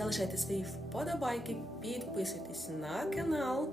залишайте свої вподобайки, підписуйтесь на канал,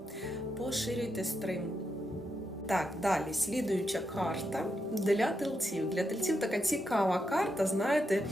поширюйте стрим. Так, далі слідуюча карта для тельців. Для тельців така цікава карта. Знаєте,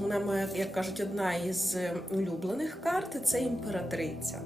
вона моя, як кажуть, одна із улюблених карт це імператриця.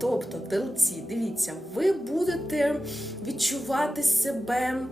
Тобто, тельці, дивіться, ви будете відчувати себе.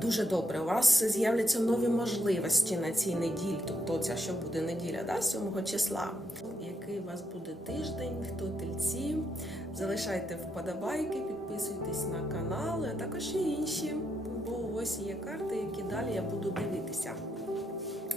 Дуже добре, у вас з'являться нові можливості на цій неділі, тобто ця що буде неділя, да, 7 числа. Який у вас буде тиждень, хто тельці, залишайте вподобайки, підписуйтесь на канал, а також і інші, бо ось є карти, які далі я буду дивитися.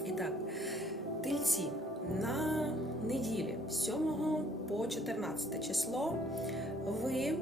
І так, тельці на неділі 7 по 14 число ви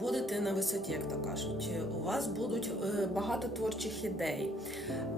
будете на висоті, як то кажуть. У вас будуть е, багато творчих ідей.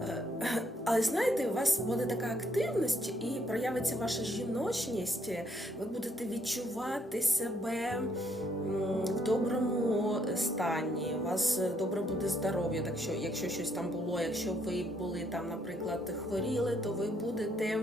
Е, Але знаєте, у вас буде така активність і проявиться ваша жіночність. Ви будете відчувати себе в доброму стані. У вас добре буде здоров'я. Так що, якщо щось там було, якщо ви були там, наприклад, хворіли, то ви будете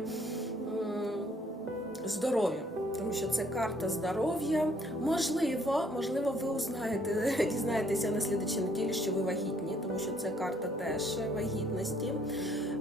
здорові. Тому що це карта здоров'я. Можливо, можливо, ви узнаєте, дізнаєтеся на слідчій неділі, що ви вагітні, тому що це карта теж вагітності.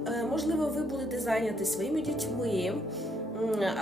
Е, Можливо, ви будете зайняті своїми дітьми.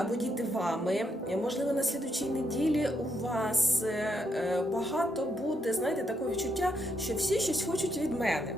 Або діти вами. Можливо, на слідучій неділі у вас е, е, багато буде, знаєте, такого відчуття, що всі щось хочуть від мене.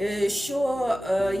Е, Що,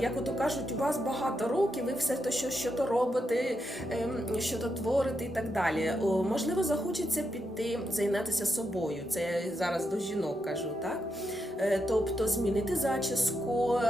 як ото кажуть, у вас багато років, ви все то, що, що то робите, ем, що то творите і так далі. Можливо, захочеться піти зайнятися собою. Це я зараз до жінок кажу, так? Тобто змінити зачіску.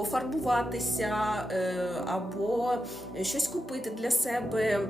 Пофарбуватися е, або щось купити для себе,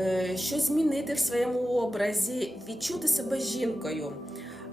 е, щось змінити в своєму образі, відчути себе жінкою.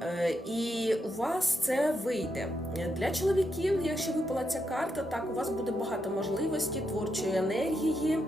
Е, І у вас це вийде. Для чоловіків, якщо випала ця карта, так у вас буде багато можливостей, творчої енергії,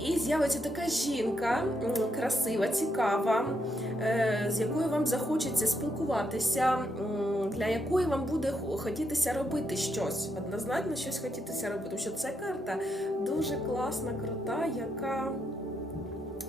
і з'явиться така жінка красива, цікава, з якою вам захочеться спілкуватися, для якої вам буде хотітися робити щось. Однозначно щось хотітися робити. Тому що ця карта дуже класна, крута, яка.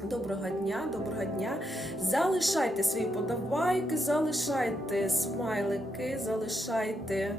Доброго дня, доброго дня. Залишайте свої подобайки, залишайте смайлики, залишайте,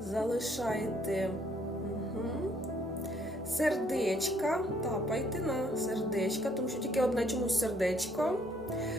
залишайте. Сердечка. Тапайте на сердечка, тому що тільки одне чомусь сердечко.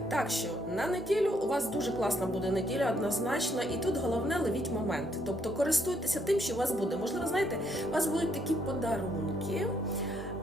Так що на неділю у вас дуже класна буде неділя, однозначно, і тут головне ловіть момент. Тобто користуйтеся тим, що у вас буде. Можливо, знаєте, у вас будуть такі подарунки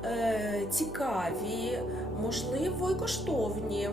е, цікаві, можливо, і коштовні,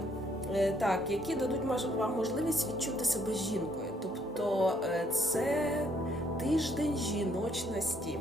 е, так, які дадуть вам можливість відчути себе жінкою. Тобто е, це тиждень жіночності.